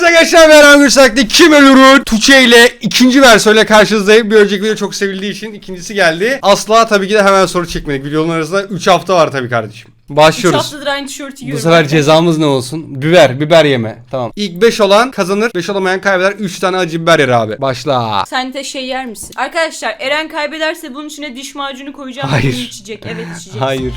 Evet arkadaşlar ben Angür Saklı Kim Ölür'ün Tuğçe ile ikinci versiyonuyla karşınızdayım. Bir önceki video çok sevildiği için ikincisi geldi. Asla tabii ki de hemen soru çekmedik. Videonun arasında 3 hafta var tabii kardeşim. 3 Başlıyoruz. haftadır aynı tişörtü Bu giyiyorum. sefer cezamız ne olsun? Biber, biber yeme. Tamam. İlk 5 olan kazanır, 5 olamayan kaybeder. 3 tane acı biber yer abi. Başla. Sen de şey yer misin? Arkadaşlar Eren kaybederse bunun içine diş macunu koyacağım. Hayır. Bunu içecek. Evet içecek. Hayır.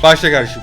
Başla kardeşim.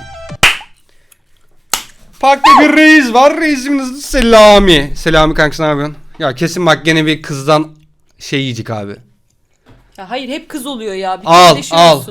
Parkta bir reis var. Reisimin adı Selami. Selami kankası ne yapıyorsun? Ya kesin bak gene bir kızdan şey yiyecek abi. Ya hayır hep kız oluyor ya. Bir Al, al.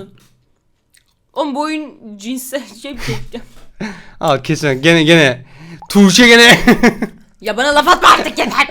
Oğlum bu oyun cinsel şey çekeceğim? Al kesin gene gene. Tuğçe gene. ya bana laf atma artık yeter.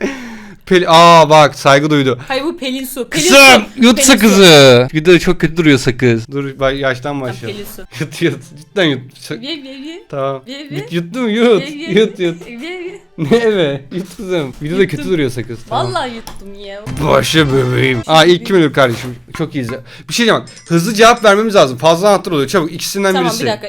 Pel Aa bak saygı duydu. Hayır bu Pelin Su. Pelin Kızım Su. yut Pelin Su. sakızı. Videoda çok kötü duruyor sakız. Dur bak yaştan Tamam, başlayalım. Pelin Su. Yut yut. Cidden yut. Sa- Ye ye ye. Tamam. Ye, ye. Yut, yuttu mu? Yut. Ye, ye, Yut yut. ye, ye. Ne eve? Yut kızım. Videoda kötü Yuttum. duruyor sakız. Tamam. Vallahi yuttum ya. Başa bebeğim. Aa ilk kim ölür kardeşim? Çok iyiyiz. Bir şey diyeceğim bak. Hızlı cevap vermemiz lazım. Fazla anahtar oluyor. Çabuk ikisinden Tamam birisi. bir dakika.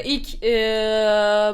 İlk eee,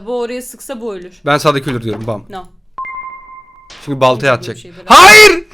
bu oraya sıksa bu ölür. Ben sağdaki ölür diyorum. Bam. No. Çünkü baltaya atacak. bir şey. Hayır!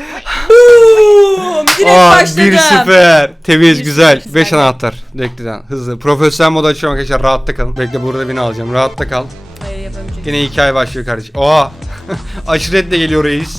Boom! Direkt Aa, başladım. 1-0. Temiz Bir güzel. sıfır. 5 anahtar. Bekleden. Hızlı. Profesyonel moda açıyorum arkadaşlar. Rahatta kalın. Bekle burada beni alacağım. Rahatta kal. Hayır. Gene hikaye başlıyor kardeşim. Oha. Aşiretle geliyor reis.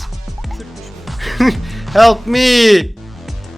Help me.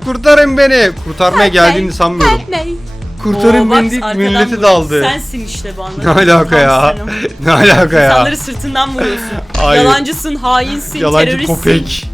Kurtarın beni. Kurtarmaya Help geldiğini me. sanmıyorum. bu. Kurtarın Oo, beni bak, deyip arkadan milleti daldı. Sensin işte bu anladın Ne mı? alaka Tam ya? sen o. Ne alaka ya? İnsanları sırtından vuruyorsun. Hayır. Yalancısın, hainsin, Yalancı teröristsin. köpek.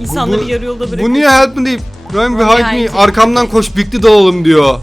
İnsanları Bu- yarı yolda bırakıyorsun. Bu niye help me deyip Run behind me arkamdan koş birlikte dalalım diyor.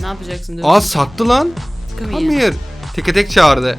Ne yapacaksın? dövüşeceksin. Aa sattı lan. Come here. Hamir. Teke tek çağırdı.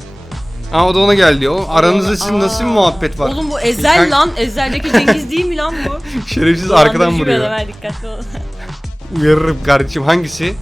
Aa o da ona geldi. O aranızda sizin nasıl bir muhabbet var? Oğlum bu Ezel Sen- lan. Ezel'deki Cengiz değil mi lan bu? Şerefsiz arkadan Dolandırıcı bir vuruyor. adam, ha, dikkatli ol. Uyarırım kardeşim hangisi?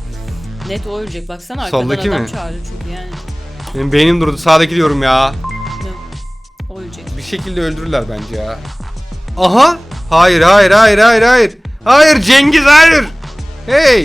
Net o ölecek. Baksana arkadan Soldaki adam mi? çağırıyor çünkü yani. Benim beynim durdu. Sağdaki diyorum ya. Ne? O ölecek. Bir şekilde öldürürler bence ya. Aha! Hayır hayır hayır hayır hayır. Hayır Cengiz hayır. Hey!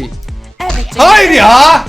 Evet. Cengiz. Hayır ya!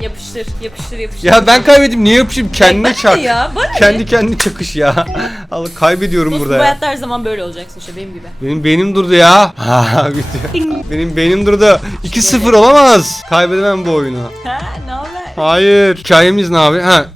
Yapıştır, yapıştır, yapıştır. Ya ben kaybettim. Niye yapışayım? Kendine bana çak. ya, bana ne? Kendi kendine çakış ya. Allah kaybediyorum Dostum, burada bu ya. hayatta her zaman böyle olacaksın işte benim gibi. Benim beynim durdu ya. Ha bitiyor. Benim beynim durdu. 2-0 olamaz. Kaybedemem bu oyunu. Ha ne haber? Hayır. Hikayemiz ne abi? Ha.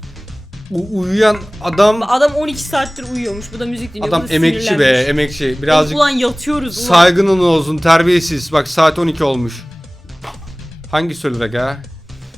U- uyuyan adam Adam 12 saattir uyuyormuş. Bu da müzik dinliyor. adam bu da emekçi be, sinirlenmiş. emekçi. Birazcık Ulan yatıyoruz ulan. saygının olsun, terbiyesiz. Bak saat 12 olmuş. Hangi söylür aga?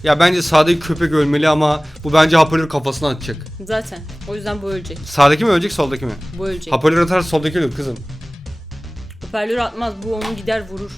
Ya bence sağdaki köpek ölmeli ama bu bence hoparlör kafasına atacak. Zaten. O yüzden bu ölecek. Sağdaki mi ölecek, soldaki mi? Bu ölecek. Hoparlör atarsa soldaki ölür kızım. Hoparlör atmaz. Bu onu gider vurur.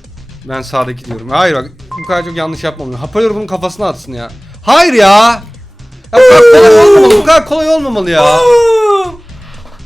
Ben sağdaki diyorum. Hayır bak bu kadar çok yanlış yapmam. Hoparlör bunun kafasına atsın ya. Hayır ya. Ya bu kadar kolay olmamalı. Bu kadar kolay olmamalı ya.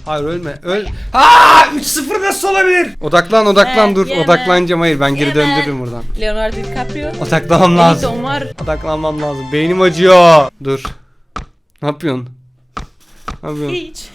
Hayır ölme. Öl. Aa 3-0 nasıl olabilir? Odaklan odaklan Eh, dur. yeme. Odaklanacağım. Hayır ben geri Yeme. döndürürüm buradan. Leonardo DiCaprio. Odaklanmam lazım. Omar. Odaklanmam lazım. Beynim acıyor. Dur. Ne yapıyorsun? Ne yapıyorsun? Hiç.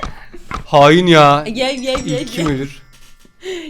Hain ya. Gel gel gel. İlk kim ölür?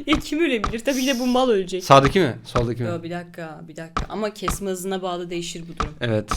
Ya kim ölebilir? Tabii ki de bu mal ölecek. Sağdaki mi? Soldaki mi? Yo bir dakika bir dakika. Ama kesme hızına bağlı değişir bu durum. Evet.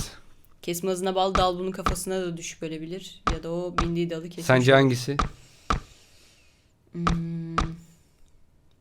Kesme hızına bağlı dal bunun kafasına da düşüp ölebilir. Ya da o bindiği dalı kesmiş. Sence hangisi? Hmm.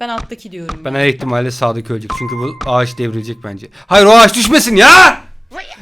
Ben alttaki diyorum. Ben her ihtimalle sağdaki ölecek. Çünkü bu ağaç devrilecek bence. Hayır o ağaç düşmesin ya!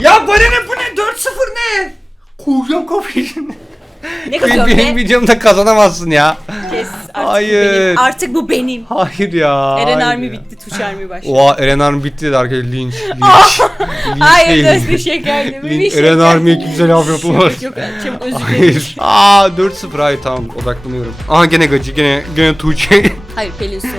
Ya bana ne bu ne? 4-0 ne? Koyacağım kafayı şimdi. Ne Benim, kızıyorsun benim be? videomda kazanamazsın ya. Kes. Artık Hayır. bu benim. Artık bu benim. Hayır ya. Eren hayır Army ya. bitti. Tuş Army başladı. Oha Eren Army bitti dedi arkadaşlar linç. Linç. linç Hayır değil. dostum şekerli. Linç. şey Eren Army'ye kimse laf yapamaz. Yok yok çabuk özür dilerim. Hayır. Aa 4-0 hayır tamam odaklanıyorum. Aha gene gacı gene gene Tuğçe. Hayır Pelin Su.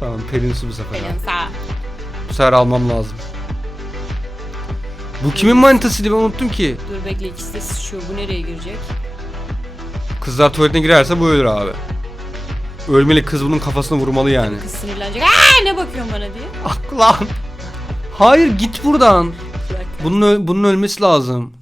tamam Pelin Su bu sefer. Pelin sağ. Bu sefer almam lazım. Bu kimin manitasıydı ben unuttum ki. Dur bekle ikisi de sıçıyor. Bu nereye girecek? Kızlar tuvaletine girerse bu ölür abi. Ölmeli kız bunun kafasına vurmalı yani. Kız sinirlenecek. Aa ne bakıyorsun bana diye. Ah lan. Hayır git buradan. Bunun bunun ölmesi lazım.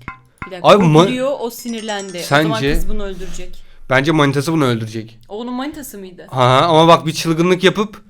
Bir dakika. Abi o biliyor o sinirlendi. O zaman Sence? kız bunu öldürecek. Bence manitası bunu öldürecek. O onun manitası mıydı? Ha ama bak bir çılgınlık yapıp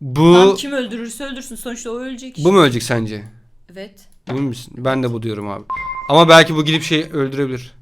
bu Tamam kim öldürürse öldürsün. Sonuçta o ölecek işte. bu mu ölecek sence? Evet. Emin misin? Ben de bu diyorum abi. Ama belki bu gidip şey öldürebilir.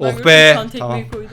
Oh be. Tamam. koydu.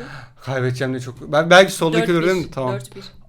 Kaybedeceğim de çok. Ben belki soldaki 4-1. ölürüm de tamam. 4-1.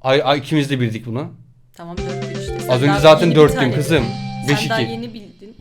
Ay, ay ikimiz de bildik bunu. Tamam 4-1 işte. Sen Az önce daha zaten yeni bir 4'tüm tane kızım. bildin. Sen daha 5-2. yeni bildin.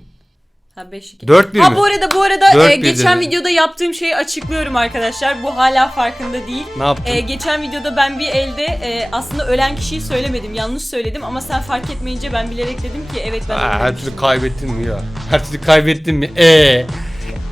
Ha 5-2. 4-1 Ha mi? bu arada bu arada 4-1 e, geçen dedi. videoda yaptığım şeyi açıklıyorum arkadaşlar. Bu hala farkında değil. Ne yaptın? E, geçen videoda ben bir elde e, aslında ölen kişiyi söylemedim. Yanlış söyledim ama sen fark etmeyince ben bilerek dedim ki evet ben Aa, her türlü kaybettin mi ya? Her türlü kaybettin mi? Eee.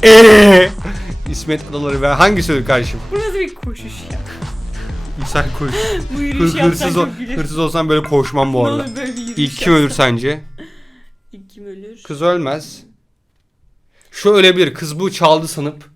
Eee. İsmet Adaları ve hangisi öyle kardeşim? Bu nasıl bir koşuş ya? Sen koş. Bu Hır, yürüyüş yapsan hırsız, çok gülerim. hırsız olsan böyle koşmam bu Ne arada. olur böyle bir yürüyüş İlk kim ölür sence? İlk kim ölür? Kız ölmez. Şu ölebilir. Kız bu çaldı sanıp.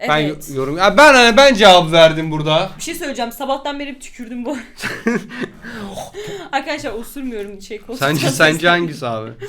Ben Evet. yo- yorum. Ya ben hani ben cevap verdim burada. Bir şey söyleyeceğim. Sabahtan beri tükürdüm bu. Arkadaşlar osurmuyorum şey koltuktan. Sence sence hangisi abi?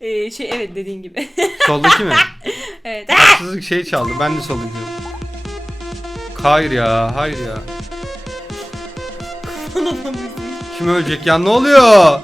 Ee, şey evet dediğin gibi. Soldaki mi? evet. Haksızlık şey çaldı. Ben de soldaki. Hayır ya, hayır ya. Kim ölecek ya? Ne oluyor?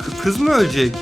Kı- kız mı ölecek?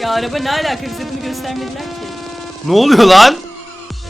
ya araba ne alaka bize bunu göstermediler ki. Ne oluyor lan?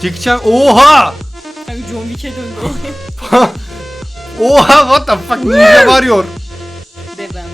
Jackie Chan oha! Sanki John Wick'e döndü oha what the fuck ninja varıyor. De ben.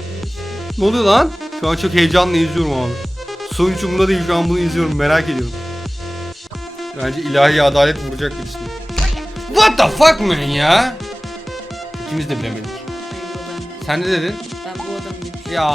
Ne oluyor lan? Şu an çok heyecanla izliyorum abi. Sonuç umurumda değil şu an bunu izliyorum merak ediyorum. Bence ilahi adalet vuracak birisini. What the fuck man ya? İkimiz de bilemedik. Sen ne dedin? Ben bu adamı yemişim. Ya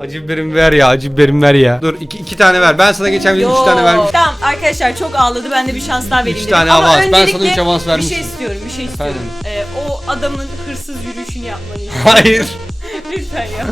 acı biberim ver ya acı biberim ver ya. Dur iki, iki tane ver. Ben sana geçen video üç tane vermiştim. Tamam arkadaşlar çok ağladı. Ben de bir şans daha vereyim Üç dedim. tane Ama avans. Ben sana öncelikle üç avans Bir vermiştim. şey istiyorum, bir şey istiyorum. Ee, o adamın hırsız yürüyüşünü yapmanı istiyorum. Hayır. Lütfen ya.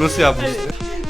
Nasıl yapmıştı?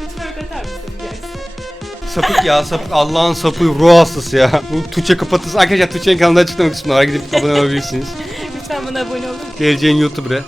Lütfen atar mısın gerçekten? Sapık ya sapık. Allah'ın sapığı ruh hastası ya. Bu Tuğçe kapatırsa arkadaşlar Tuğçe'nin kanalında açıklama kısmına var. Gidip abone olabilirsiniz. Lütfen bana abone olun. Geleceğin YouTuber'e.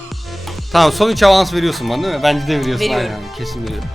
Tamam son 3 avans veriyorsun bana değil mi? Bence de veriyorsun. Veriyorum. Aynen, kesin veriyorum.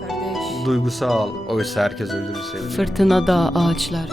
Kardeş. Duygusal. Oysa herkes öldürür seni. Fırtınada ağaçlar.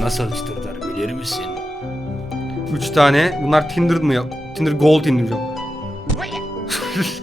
Nasıl açtırdılar bilir misin? 3 tane. Bunlar Tinder mı? Tinder Gold indireceğim.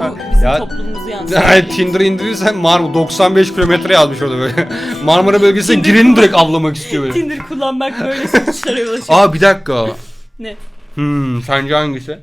Bu bizim Ya- toplumumuzu yansıtıyor. Yani Tinder'ı indirirsen Marmara 95 kilometre yazmış orada böyle. Marmara bölgesine girini direkt avlamak istiyor böyle. Tinder kullanmak böyle sonuçlara yol açıyor. Aa bir dakika. Ne? Hmm, sence hangisi?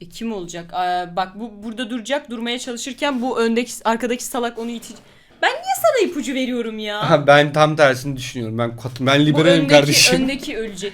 E, kim olacak? Aa, bak bu burada duracak, durmaya çalışırken bu öndeki arkadaki salak onu itecek. Ben niye sana ipucu veriyorum ya? Ha, ben tam tersini düşünüyorum. Ben ben bu liberalim öndeki, kardeşim. öndeki ölecek.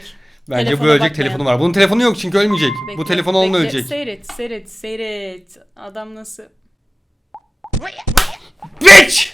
Bence bu telefona ölecek bakmayan. telefonu var. Bunun telefonu yok çünkü ölmeyecek. bu Bekle, telefon onunla bekle. ölecek. Seyret, seyret, seyret. Adam nasıl? Bitch!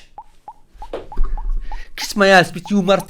Kiss my ass bitch you must.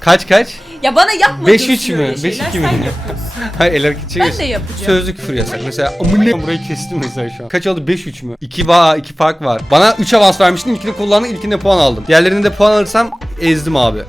Kaç kaç? Ya bana yapma 5-3 diyorsun mü? öyle şeyler, 5-2 sen mi? yapıyorsun. Hayır el hareketi Ben de yapacağım. Sözlü küfür yasak. Mesela amına burayı kestim mesela şu an. Kaç oldu? 5-3 mü? 2 va 2 fark var. Bana 3 avans vermiştin. İlkini kullandım. İlkinde puan aldım. Diğerlerinde de puan alırsam ezdim abi.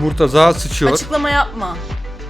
Murtaza sıçıyor. Açıklama yapma.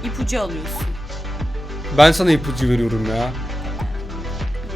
İpucu alıyorsun. Ben sana ipucu veriyorum ya.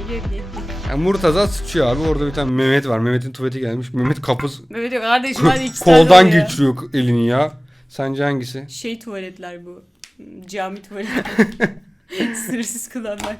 Öyle bir- Yani Murtaza sıçıyor abi. Orada bir tane Mehmet var. Mehmet'in tuvaleti gelmiş. Mehmet kapız Evet ya kardeşim hadi iki tane koldan var ya. geçiriyor elini ya. Sence hangisi? Şey tuvaletler bu. Cami tuvaleti. Sınırsız kullanmak.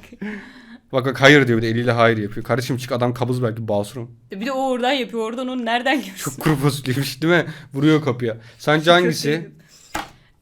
Bak bak hayır diyor bir de eliyle hayır yapıyor. Kardeşim çık adam kabız belki basurum. Bir de o oradan yapıyor. Oradan onu nereden görsün? Çok kuru fasulyeymiş değil mi? Vuruyor kapıya. Sence hangisi?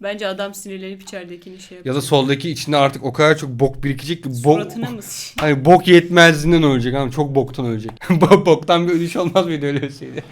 Bence adam sinirlenip içeridekini şey yapıyor. Ya da soldaki içinde artık o kadar çok bok birikecek ki bok... Suratına mı? Hani bok yetmezliğinden ölecek ama çok boktan ölecek. Bo- boktan bir ölüş olmaz mıydı öyle ölseydi?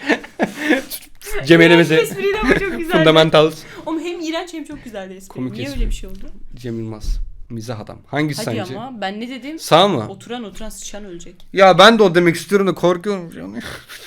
Cem Elemez'e espriydi ama çok güzeldi. Fundamentals. Ama hem iğrenç hem çok güzeldi espri. Komik Niye espri. öyle bir şey oldu? Cem Yılmaz. Mizah adam. Hangisi Hadi sence? ama ben ne dedim? Sağ mı? Oturan oturan sıçan ölecek. Ya ben de o demek istiyorum da korkuyorum.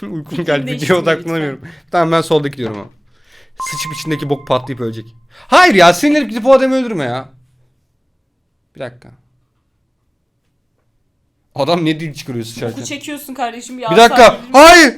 Uykum geldi. Videoya odaklanamıyorum. Tamam ben soldaki diyorum ama. Sıçıp içindeki bok patlayıp ölecek. Hayır ya sinirlenip gidip o adamı öldürme ya. Bir dakika. Adam ne dil çıkarıyor sıçarken? Koku çekiyorsun kardeşim. Ya Bir dakika. Hayır.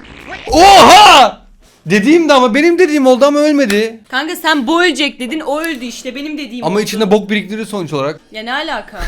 Oha! Dediğimde ama benim dediğim oldu ama ölmedi. Kanka sen bu ölecek dedin o öldü işte benim dediğim Ama oldu. içinde bok biriktirir sonuç olarak. Ya ne alaka?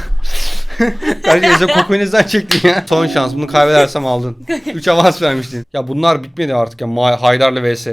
Kardeşim kokoinizden çektin ya. Son şans bunu kaybedersem aldın. 3 avans vermiştin. Ya bunlar bitmedi artık ya. Ma- Haydar'la vs.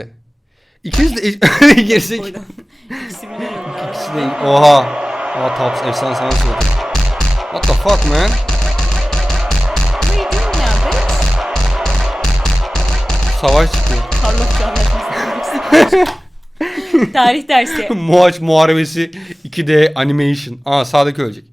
İkiniz de gerizek. Oydan. İkisi de oha. Aa Taps efsane sana söyledi. What the fuck man? Savaş çıktı. Karlofça anlatmasını Tarih dersi. Moaç Muharebesi 2D Animation. Aa sağdaki ölecek.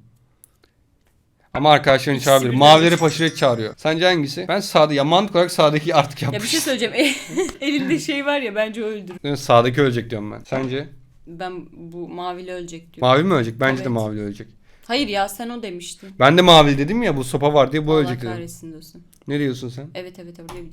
Ama arkadaşlarını çağırıyor. Mavileri paşiret çağırıyor. Sence hangisi? Ben sağda ya mantık olarak sağdaki artık Ya yapmış. bir şey söyleyeceğim. Elinde şey var ya bence öldür. Yani Sağdaki ölecek diyorum ben. Sence? Ben bu mavili ölecek diyorum. Mavi mi ölecek? Bence de Evet. mavili ölecek. Hayır ya sen o demiştin. Ben de mavi dedim ya bu sopa var diye bu Allah ölecek dedim. kahretsin diyorsun. Ne diyorsun sen? Evet evet evet böyle bir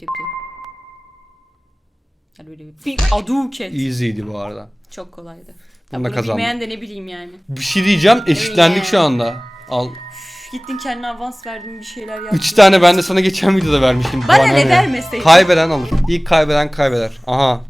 Hadi böyle bir bir aduket. Easy'ydi bu arada. Çok kolaydı. Bunu da kazandım. bilmeyen de ne bileyim yani. Bir şey diyeceğim eşitlendik şu anda. Al. Üf, Gittin kendine avans verdin bir şeyler yaptın. Üç tane ben de sana geçen videoda vermiştim. Bana ne vermeseydin. Kaybeden alır. İlk kaybeden kaybeder. Aha.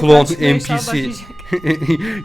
Klon NPC.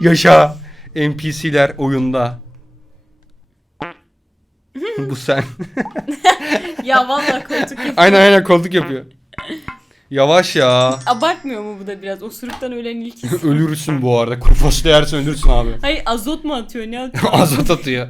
Yaşa. NPC'ler oyunda. Bu sen. ya vallahi koltuk yapıyor. aynen aynen koltuk yapıyor. Yavaş ya. Abartmıyor mu bu da biraz? Osuruktan ölen ilk his. ölürsün bu arada. Kuru fasulye yersen ölürsün abi. Hayır azot mu atıyor ne atıyor? Azot atıyor.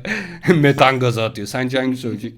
Metan gazı atıyor. Sence hangisi ölecek?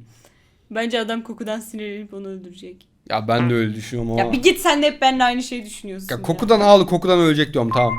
Bence adam kokudan sinirlenip onu öldürecek. Ya ben de öyle düşünüyorum ama. Ya bir git sen de hep benimle aynı şeyi düşünüyorsun. Ya kokudan ağlı kokudan ölecek diyorum tamam.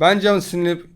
Bence sinirlenip...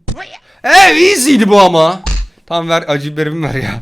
Eee easy'ydi bu ama. Tamam ver acı biberimi ver ya.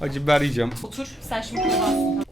acı biber yiyeceğim. Otur sen şimdi kurbansın.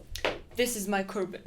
This is my kurban.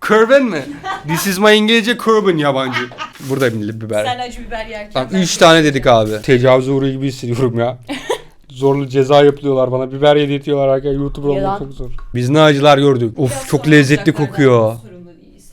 Kurban mi? This is my İngilizce kurban yabancı. Burada milli biber. sen acı biber yerken. Tamam ben 3 tane dedik abi. Tecavüze uğruyor gibi hissediyorum ya. Zorlu ceza yapılıyorlar bana. Biber yedirtiyorlar arkadaşlar. YouTuber olmak Yalan. çok zor. Biz ne acılar gördük. Of Biraz çok sonra lezzetli olacaklardan kokuyor. sorumlu değiliz.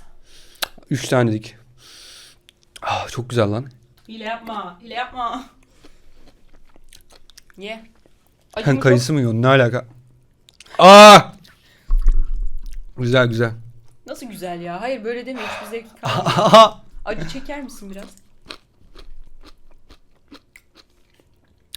3 tane dedik. Ah çok güzel lan. Hile yapma. Hile yapma. Ye. Acı Sen mı kayısı mı yiyorsun? Ne alaka? Aa! Güzel güzel. Nasıl güzel ya? Hayır böyle deme hiçbir zevk kalmadı. Acı çeker misin biraz?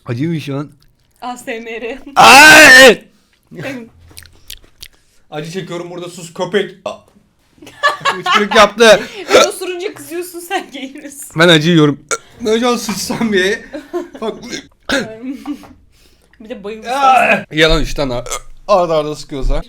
Acıymış lan. ASMR. Ay! Acı çekiyorum burada sus köpek. Hıçkırık yaptı. Ben osurunca kızıyorsun sen geliyorsun. Ben acı yiyorum. Ne acı sıçsam bir. Bak. bir de bayılmış. Yalan üç tane. Arda arda sıkıyorsa.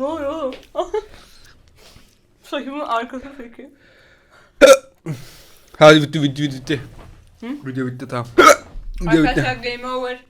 Ne oluyor oğlum? Saçımın arkası peki. Hadi bitti bitti bitti. bitti. Video bitti tamam. Video bitti. Arkadaşlar game over.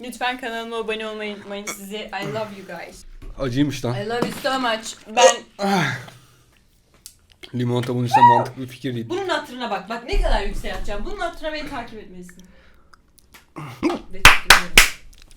Lütfen kanalıma abone olmayı unutmayın. Sizi I love you guys. Acıymış lan. I love you so much. Ben Limonata bunun için mantıklı bir fikir değil. bunun hatırına bak. Bak ne kadar yüksek atacağım. Bunun hatırına beni takip etmelisin. Ve.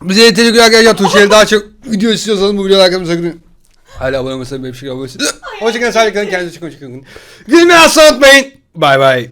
Bize yeterli arkadaşlar. Tuğçe'yle daha çok video istiyorsanız bu like atmayı sakın. Hala abone olmasanız böyle bir şey yapabilirsiniz. Hoşçakalın. Sağlıcakla kalın. Kendinize çok hoşçakalın. Gülmeyi asla unutmayın. Bay bay.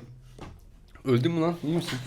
Öldün mü lan? İyi misin?